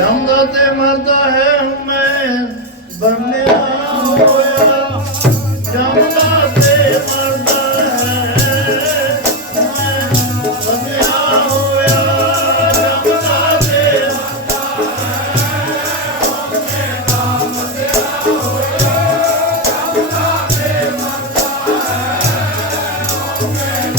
ਜੰਮਦਾ ਤੇ ਮਰਦਾ ਹੈ ਮੈਂ ਬੰਨਿਆ ਹੋਇਆ।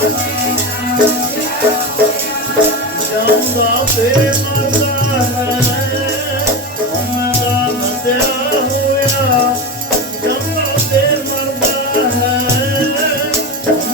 ਜਾਂਦਾ ਤੇ ਮਰਦਾ ਹੈ ਮੇਰਾ ਮਸਿਆ ਹੋਇਆ ਜਾਂਦਾ ਤੇ ਮਰਦਾ ਹੈ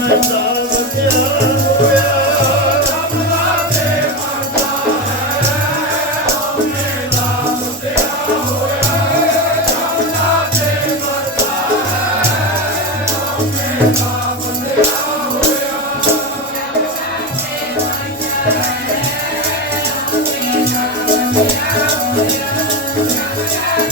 ਮੇਰਾ ਮਸਿਆ ਹੋਇਆ Oh,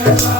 Forever.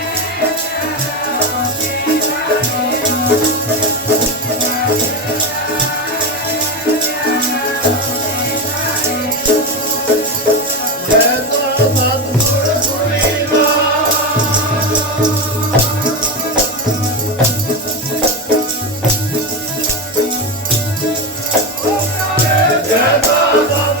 Jai Baba.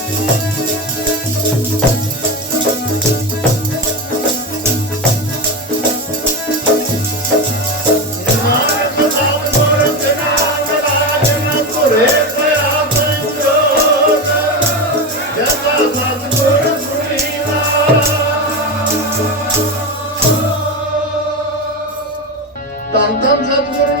Anladım.